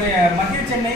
நம்முடைய மத்திய சென்னை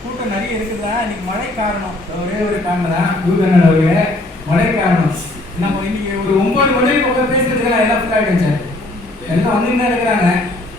கூட்டம் நிறைய இருக்குதா இன்னைக்கு மழை காரணம். ஒரே ஒரு காரணம் தான் யூகண்ணன் அவர்களே மழை காரணம். நம்ம இன்னைக்கு ஒரு ஒன்பது மணி பக்கம் பேசுறதுக்கெல்லாம் எல்லாம் ஃபுல் சார். எல்லாம் வந்துட்டு தான் இருக்கிறாங்க.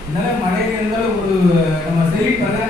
இருந்தாலும் மழை இருந்தாலும் ஒரு நம்ம சரி பண்ண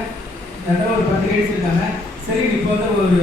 இருந்தாலும் ஒரு பத்து கேட்ஸ் இருக்காங்க சரி இப்போ வந்து ஒரு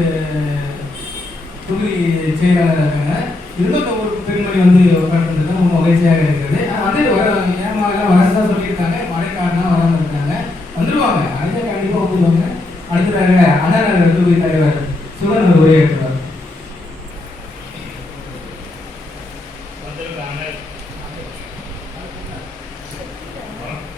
தொகுதி செயலாளர் இருக்காங்க. இருந்தும் ஒரு பெண்மணி வந்து உட்காந்துருந்தது ரொம்ப மகிழ்ச்சியாக இருக்கிறது ஆனா வந்து வர ஏமாலாம் வரதான் சொல்லியிருக்காங்க மழை காரணம் வராமல் இருக்காங்க வந்துருவாங்க அடுத்த கண்டிப்பாக வந்துருவாங்க அடுத்ததாக அண்ணா நகர் தொகுதி தலைவர் சுகன் உரையாற்றுவார்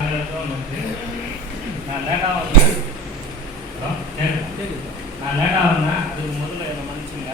நன்றி. நான் லேட்டாக வந்தேன். ஹலோ நான் லேட்டாக வந்தேன். அதுக்கு முதல்ல என்னை மன்னிச்சுங்க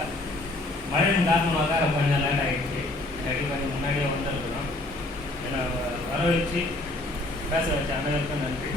மழையின் காரணமாக கொஞ்சம் லேட் ஆகிடுச்சு இல்லாட்டி கொஞ்சம் முன்னாடியே வந்திருக்கிறோம். என்னை வ- வர வச்சு பேச வச்ச அனைவருக்கும் நன்றி.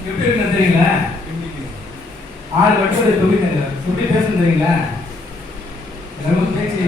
எப்படி இருக்குன்னு தெரியுங்களா ஆறு ஒரு தொகுதி எப்படி பேசணும் தெரியுங்களா எல்லாரும் பேச்சு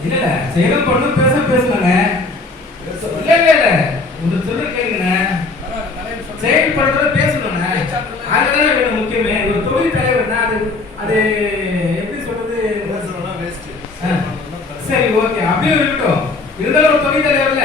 இல்ல இல்ல செயல்படணும் பேச பேசணுங்க இல்ல இல்ல இல்ல ஒரு சொல்ல கேளுங்க செயல்படுறத பேசணுங்க அதுதான் வேணும் முக்கியமே ஒரு தொகுதி தலைவர்னா அது அது எப்படி சொல்றது. சரி ஓகே. அப்படியே இருக்கட்டும். இருந்தாலும் ஒரு தொகுதி தலைவர்ல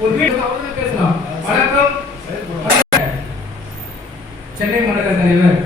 ஒரு வீடு அவர்தான் வணக்கம். சென்னை மண்டல தலைவர்.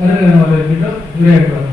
வருகிறேன் அவர்கிட்ட உரையாற்றுவார்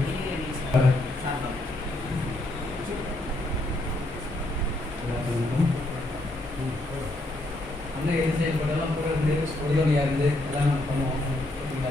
அந்த எது செயல்படலாம் கூட இருந்து உறுதுணையாக இருந்து எல்லாம் பண்ணுவோம்.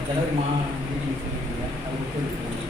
ஜனவரி மாதம் மீட்டிங் சொல்லியிருக்கீங்க அது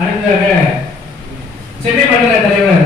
அடுத்ததாக சென்னை மண்டல தலைவர்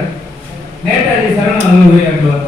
நேதாஜி சரவணன் அவர்கள் உரையாற்றுவார்.